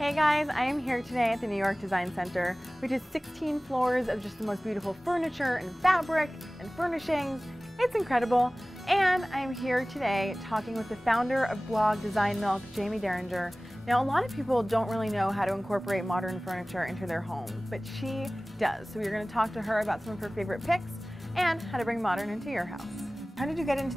Hey guys, I am here today at the New York Design Center, which is 16 floors of just the most beautiful furniture and fabric and furnishings. It's incredible. And I'm here today talking with the founder of blog Design Milk, Jaime Derringer. Now, a lot of people don't really know how to incorporate modern furniture into their home, but she does. So we're gonna talk to her about some of her favorite picks and how to bring modern into your house. How did you get into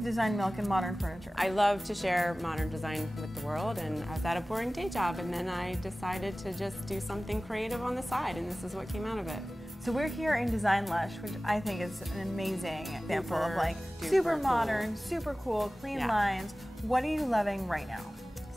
design milk and modern furniture? I love to share modern design with the world and I was at a boring day job and then I decided to just do something creative on the side and this is what came out of it. So we're here in DesignLush, which I think is an amazing example Super of like super cool. modern, super cool, clean Yeah. lines. What are you loving right now?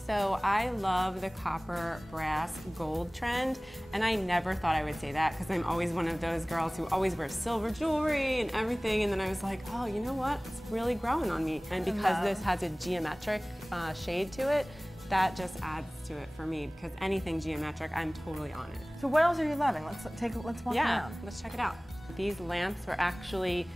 So I love the copper brass gold trend and I never thought I would say that because I'm always one of those girls who always wears silver jewelry and everything and then I was like, oh, you know what? It's really growing on me. And because this has a geometric uh, shade to it, that just adds to it for me because anything geometric, I'm totally on it. So what else are you loving? Let's take let's walk Yeah, around. let's check it out. These lamps were actually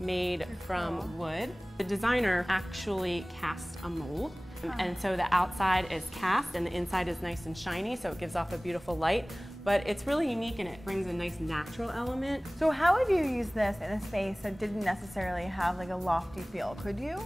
made from cool. wood. The designer actually cast a mold. And so the outside is cast and the inside is nice and shiny, so it gives off a beautiful light. But it's really unique and it brings a nice natural element. So how would you use this in a space that didn't necessarily have like a lofty feel? Could you?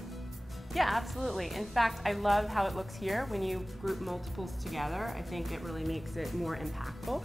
Yeah, absolutely. In fact, I love how it looks here when you group multiples together. I think it really makes it more impactful.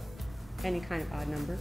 Any kind of odd number.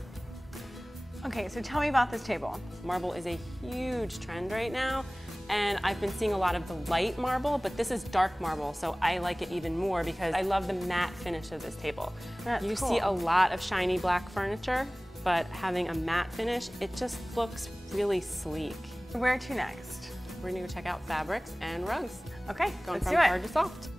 Okay, so tell me about this table. Marble is a huge trend right now, and I've been seeing a lot of the light marble, but this is dark marble, so I like it even more because I love the matte finish of this table. That's you cool. see a lot of shiny black furniture, but having a matte finish, it just looks really sleek. Where to next? We're gonna go check out fabrics and rugs, Okay, going let's from do it. hard to soft.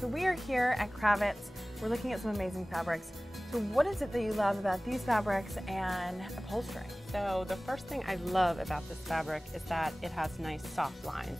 So we are here at Kravet. We're looking at some amazing fabrics. So what is it that you love about these fabrics and upholstery? So the first thing I love about this fabric is that it has nice soft lines.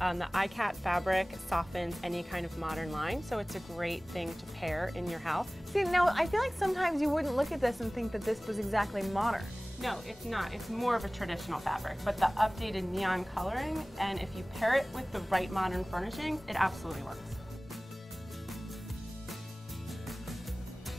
Um, the iCat fabric softens any kind of modern line, so it's a great thing to pair in your house. See, now I feel like sometimes you wouldn't look at this and think that this was exactly modern. No, it's not. It's more of a traditional fabric, but the updated neon coloring, and if you pair it with the right modern furnishings, it absolutely works.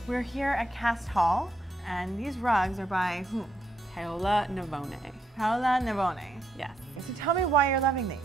We're here at Kasthall, and these rugs are by whom? Paola Navone. Paola Navone. Yes. So tell me why you're loving these.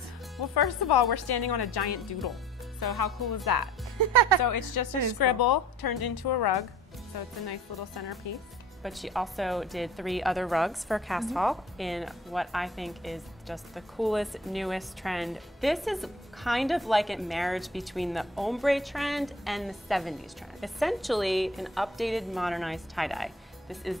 Well, first of all, we're standing on a giant doodle. So how cool is that? so it's just a is cool. scribble turned into a rug. So it's a nice little centerpiece. But she also did three other rugs for Cast Mm-hmm. Hall in what I think is just the coolest, newest trend. This is kind of like a marriage between the ombre trend and the 70s trend. Essentially, an updated, modernized tie-dye. This is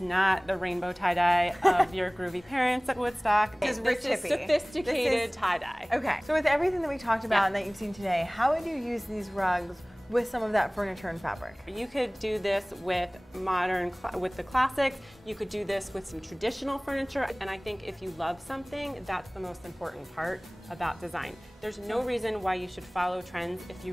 not the rainbow tie-dye of your groovy parents at Woodstock. This is this is sophisticated tie-dye. Okay, so with everything that we talked about Yeah. and that you've seen today, how would you use these rugs with some of that furniture and fabric? You could do this with modern, with the classics. You could do this with some traditional furniture. And I think if you love something, that's the most important part about design. There's no reason why you should follow trends if you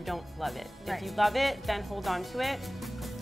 don't love it. Right. If you love it, then hold on to it.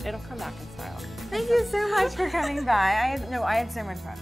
It'll come back in style. Thank you so much for coming by. I had, no, I had so much fun.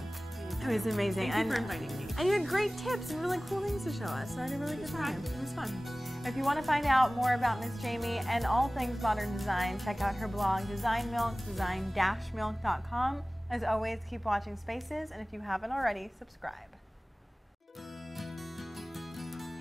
It was amazing. Thank you for inviting me. and you had great tips and really cool things to show us. So I had a really good time. It was fun. If you want to find out more about Miss Jaime and all things modern design, check out her blog, Design Milk, design-milk.com. As always, keep watching Spaces, and if you haven't already, subscribe.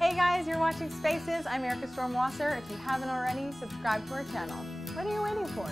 Hey guys, you're watching Spaces. I'm Erika Storm Wasser. If you haven't already, subscribe to our channel. What are you waiting for?